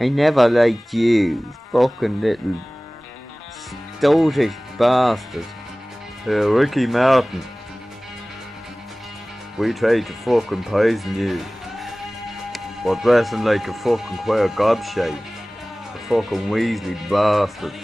I never liked you, fucking little stoatish bastard. Hey, Ricky Martin. We tried to fucking poison you. But dressing like a fucking queer gobshite. A fucking Weasley bastard.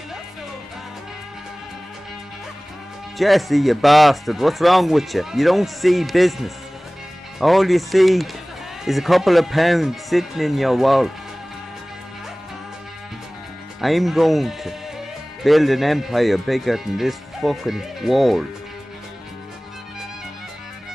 Jesse, you bastard, what's wrong with you? You don't see business. All you see is a couple of pounds sitting in your wallet. I'm going to build an empire bigger than this fucking world.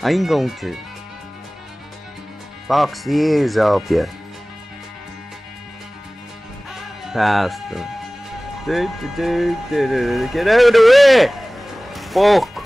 I'm going to box the ears off you. Bastard. Do, do, do, do, do, Get out of the way! Fuck!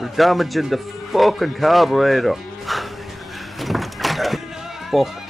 We're damaging the fucking carburetor. Fuck.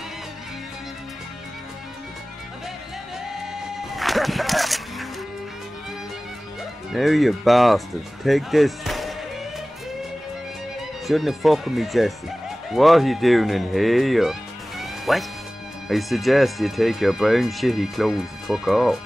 Now you bastards, take this. Shouldn't have fucked with me, Jesse. What are you doing in here? What? I suggest you take your brown shitty clothes and fuck off.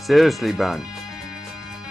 Seriously, man.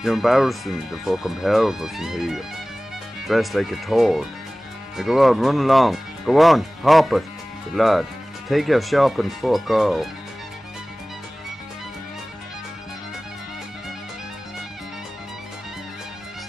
You're embarrassing the fucking pair of us in here. Dressed like a toad. Now go on, run along. Go on, hop it. Good lad. Take your shop and fuck off.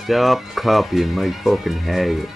Stop copying my fucking hair.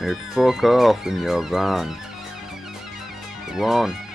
Now fuck off in your van. Go on.